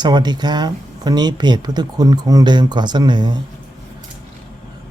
สวัสดีครับ วันนี้เพจพุทธคุณคงเดิมก่อเสนอ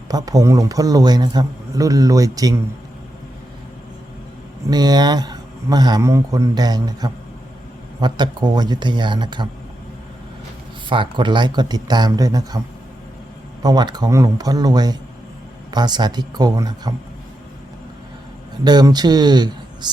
พระผงหลวงพ่อรวยนะครับ รุ่นรวยจริง เนื้อมหามงคลแดงนะครับ วัตโกยุทธยานะครับ ฝากกดไลค์กดติดตามด้วยนะครับ ประวัติของหลวงพ่อรวยปราสาทธิโกนะครับ เดิมชื่อ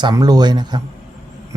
สำรวยนะครับ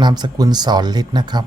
นามสกุลสอนฤทธิ์นะครับ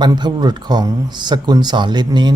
บรรพบุรุษของสกุลสอนฤทธิ์นี้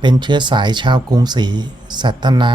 เป็นเชื้อสายชาวกรุงศรีสัตนา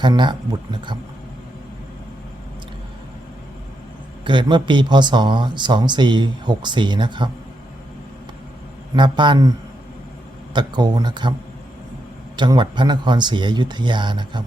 คณะบุตรนะครับ เกิดเมื่อปีพศ 2464 นะครับณบ้นตะโกนะครับ จังหวัดพระนครศรีอยุธยานะครับ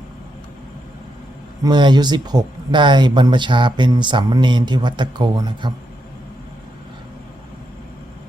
เมื่ออายุ 16 ได้บรรพชาเป็นสามเณรที่วัดตะโกนะครับ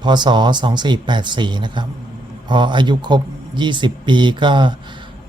พศ 2484 นะครับ พออายุครบ 20 ปีก็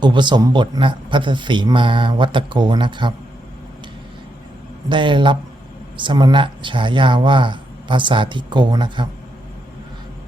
อุปสมบทณพัทสีมาวัตโกนะครับ ได้รับสมณะฉายาว่าปราสาธิโกนะครับ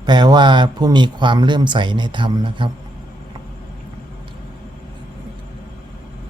แปลว่าผู้มีความเลื่อมใสในธรรมนะครับ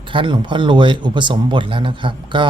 ขั้นหลวงพ่อรวยอุปสมบทแล้วนะครับ ก็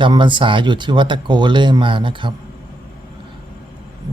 จำพรรษาอยู่ที่วัตโกเรื่อยมานะครับ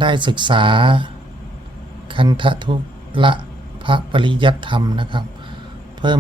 ได้ศึกษา คันธทุละพระปริยัติธรรมนะครับ เพิ่ม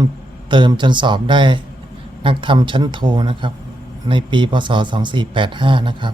เติมจนสอบได้นักธรรมชั้นโทนะครับ ในปีพศ 2485 นะครับ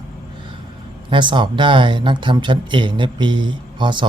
และสอบได้นักธรรมชั้นเอกในปี พศ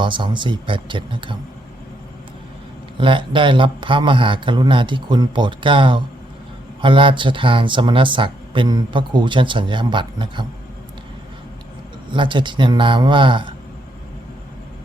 2487 นะครับ และได้รับพระมหากรุณาธิคุณโปรดเกล้าพระราชทานสมณศักดิ์เป็นพระครูชั้นสัญญาบัตรนะครับ ราชทินานามว่า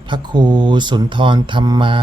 พระครูสุนทรธรรมา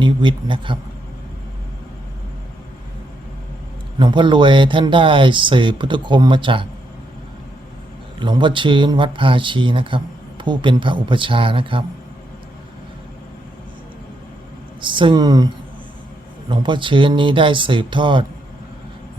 นิวิทย์นะครับ หลวงพ่อรวยท่านได้สื่อพุทธคมมาจาก หลวงพ่อชื้นวัดภาชีนะครับ ผู้เป็นพระอุปชานะครับ ซึ่งหลวงพ่อชื้นนี้ได้สืบทอด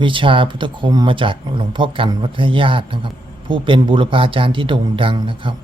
วิชาพุทธคมมาจากหลวงพ่อกันวัฒญาตินะครับ ผู้เป็นบุรพาจารย์ที่โด่งดังนะครับ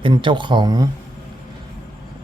เป็นเจ้าของ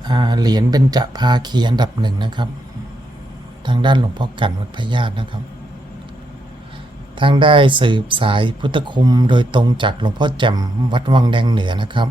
อเหรียญเบญจภาคีอันดับหนึ่งนะครับ ทางด้านหลวงพ่อกันวัดพญาตินะครับทางได้สืบสายพุทธคุมโดยตรงจากหลวงพ่อแจ่มวัดวังแดงเหนือนะครับ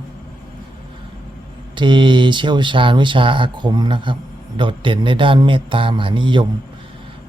ที่เชี่ยวชาญวิชาอาคมนะครับ โดดเด่นในด้านเมตตามหานิยม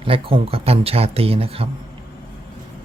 และคงกระพันชาตีนะครับ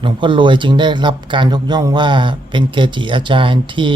ลวงพ่อรวยจึงได้รับการยกย่องว่าเป็นเกจิอาจารย์ที่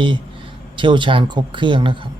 เชี่ยวชาญครบเครื่องนะครับ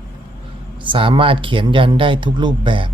สามารถเขียนยันได้ทุกรูปแบบ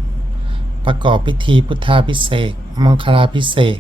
ประกอบพิธีพุทธาพิเศษมังคลาพิเศษ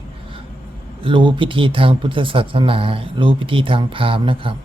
รู้พิธีทางพุทธศาสนา รู้พิธีทางพราหมณ์นะครับ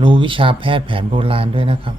รู้วิชาแพทย์แผนโบราณด้วยนะครับ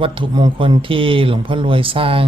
วัตถุมงคลที่หลวงพ่อรวยสร้าง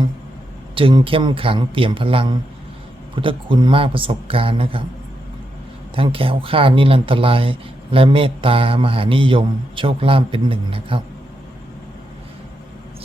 จึงเข้มขังเปี่ยมพลัง พุทธคุณมากประสบการณ์นะครับ ทั้งแก้วคลาดนิรันตรายและเมตตามหานิยม โชคลาภเป็นหนึ่งนะครับ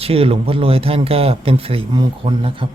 ชื่อหลวงพ่อรวยท่านก็เป็นสิริมงคลนะครับ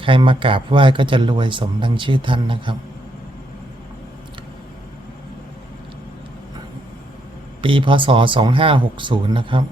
ใครมากราบไหว้ก็จะรวยสมดังชื่อท่านนะครับ ปีพศ 2560 นะครับ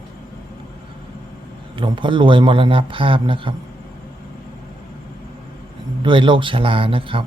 หลวงพ่อรวยมรณภาพนะครับ ด้วยโรคชรานะครับ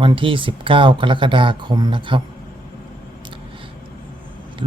วันที่ 19 กรกฎาคมนะครับ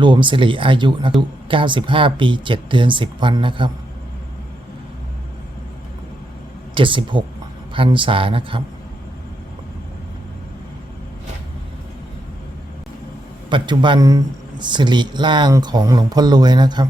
รวมสิริอายุนะอายุ95 ปี 7 เดือน 10 วันนะครับ 76พันษานะครับ ปัจจุบันสิริร่างของหลวงพ่อรวยนะครับ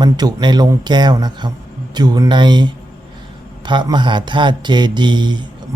บรรจุในโลงแก้วนะครับ อยู่ใน พระมหาธาตุเจดี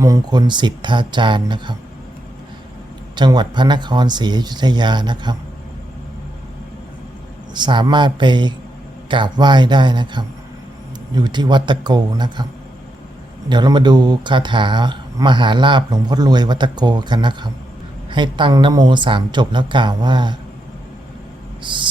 มงคลสิทธาจารย์นะครับ จังหวัดพระนครศรีอยุธยานะครับ สามารถไปกราบไหว้ได้นะครับ อยู่ที่วัดตะโกนะครับ เดี๋ยวเรามาดูคาถามหาลาภหลวงพ่อรวยวัดตะโกกันนะครับ ให้ตั้งนโมสามจบแล้วกล่าวว่า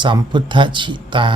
สัมพุทธชิตา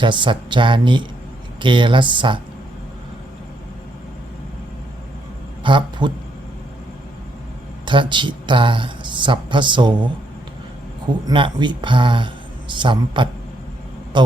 จะสัจจานิ เกรัสสะ พระพุทธชิตา สัพพโส คุณวิภา สัมปัตโต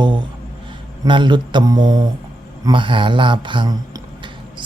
นลุตตโม มหาลาพัง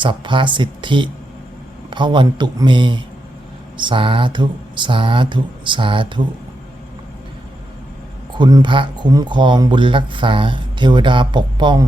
สัพพสิทธิพระวันตุเม สาธุ สาธุ สาธุ คุณพระคุ้มครองบุญรักษา เทวดาปกป้อง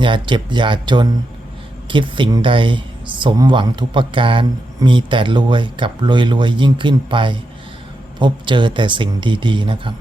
อย่าเจ็บอย่าจน คิดสิ่งใด สมหวังทุกประการมีแต่รวยกับรวยรวยยิ่งขึ้นไป พบเจอแต่สิ่งดีๆนะครับ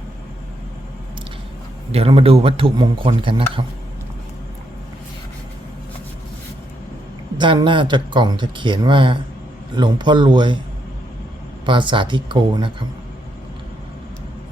เดี๋ยวเรามาดูวัตถุมงคลกันนะครับ ด้านหน้าจะกล่องจะเขียนว่า หลวงพ่อรวยปราสาททิโกนะครับ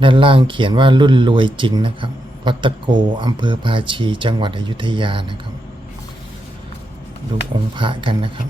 ด้านล่างเขียนว่ารุ่นรวยจริงนะครับ วัตะโกอำเภอภาชีจังหวัดอยุธยานะครับ ดูองค์พระกันนะครับ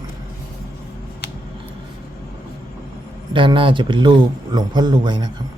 ด้านหน้าจะเป็นรูปหลวงพ่อรวยนะครับ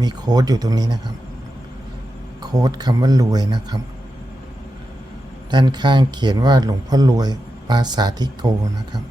มีโค้ดอยู่ตรงนี้นะครับ โค้ดคำว่ารวยนะครับ ด้านข้างเขียนว่าหลวงพ่อรวยปราสาททิโกนะครับ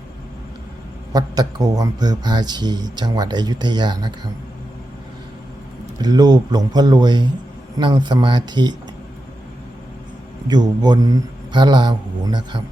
วัดตะโกอำเภอภาชี จังหวัดอยุธยานะครับ เป็นรูปหลวงพ่อรวยนั่งสมาธิ อยู่บนพระราหูนะครับ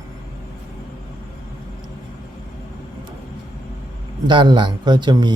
ด้านหลังก็จะมี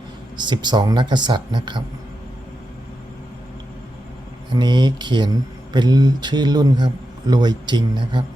12 นักษัตริย์นะครับ อันนี้เขียนเป็นชื่อรุ่นครับ รวยจริงนะครับ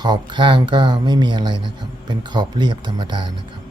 ขอบข้างก็ไม่มีอะไรนะครับ เป็นขอบเรียบธรรมดานะครับ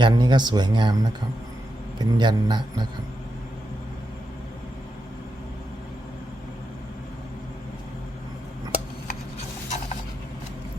ยันนี้ก็สวยงามนะครับ เป็นยันนะนะครับ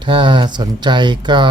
ถ้าสนใจก็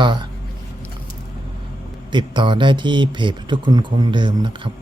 ติดต่อได้ที่เพจพุทธคุณคงเดิมนะครับ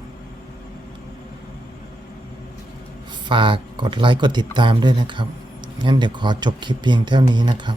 ฝากกดไลค์กดติดตามด้วยนะครับ งั้นเดี๋ยวขอจบคลิปเพียงเท่านี้นะครับ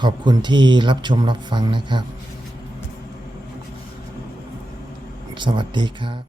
ขอบคุณที่รับชมรับฟังนะครับ สวัสดีครับ